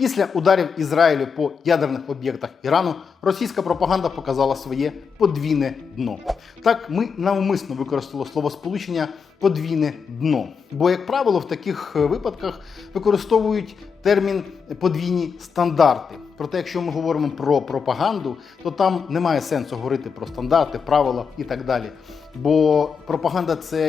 Після ударів Ізраїлю по ядерних об'єктах Ірану російська пропаганда показала своє подвійне дно. Так, ми навмисно використали словосполучення подвійне дно. Бо, як правило, в таких е, випадках використовують термін подвійні стандарти. Проте, якщо ми говоримо про пропаганду, то там немає сенсу говорити про стандарти, правила і так далі. Бо пропаганда це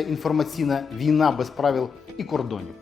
інформаційна війна без правил і кордонів.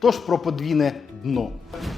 Тож про подвійне дно.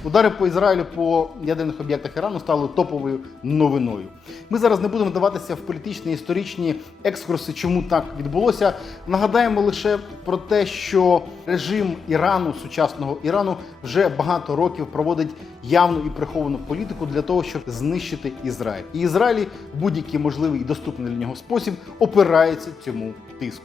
Удари по Ізраїлю по ядерних об'єктах Ірану стали топовою новиною. Ми зараз не будемо вдаватися в політичні історичні екскурси, чому так відбулося. Нагадаємо лише про те, що режим Ірану, сучасного Ірану, вже багато років проводить явну і приховану політику для того, щоб знищити Ізраїль. І Ізраїль в будь-який можливий і доступний для нього спосіб опирається цьому тиску.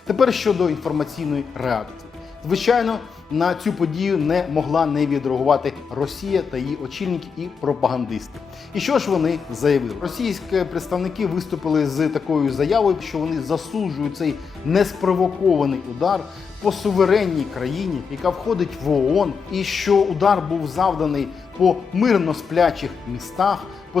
Тепер щодо інформаційної реакції. Звичайно, на цю подію не могла не відреагувати Росія та її очільники і пропагандисти. І що ж вони заявили? Російські представники виступили з такою заявою, що вони засуджують цей неспровокований удар по суверенній країні, яка входить в ООН, і що удар був завданий по мирно сплячих містах, по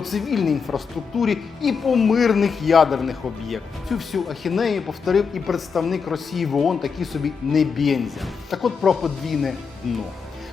цивільній інфраструктурі і по мирних ядерних об'єктах. Цю всю ахінею повторив і представник Росії в ООН, такий собі Небєнзя. Так от про подвійне дно.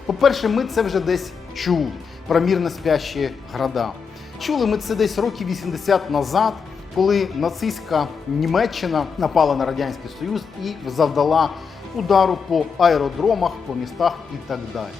По-перше, ми це вже десь чули про мірно спящі града. Чули ми це десь років 80 назад, коли нацистська Німеччина напала на Радянський Союз і завдала удару по аеродромах, по містах і так далі.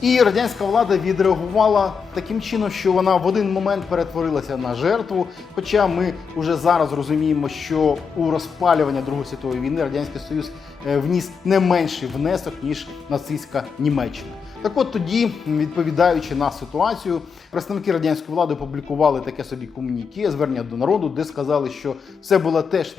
І радянська влада відреагувала таким чином, що вона в один момент перетворилася на жертву. Хоча ми вже зараз розуміємо, що у розпалювання Другої світової війни радянський Союз е, вніс не менший внесок ніж нацистська Німеччина. Так от тоді, відповідаючи на ситуацію, представники радянської влади опублікували таке собі комуніке, звернення до народу, де сказали, що це була теж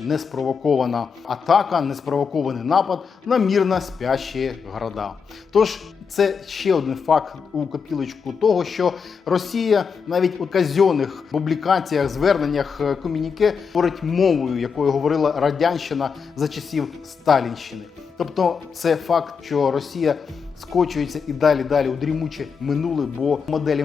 неспровокована атака, неспровокований напад на мирно спящі города. Тож це ще один факт у копілочку того, що Росія навіть у казьонних публікаціях, зверненнях е, комуніке говорить мовою, якою говорила радянщина за часів Сталінщини. Тобто, це факт, що Росія скочується і далі далі у дрімуче минуле, бо моделі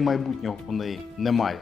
майбутнього у неї немає.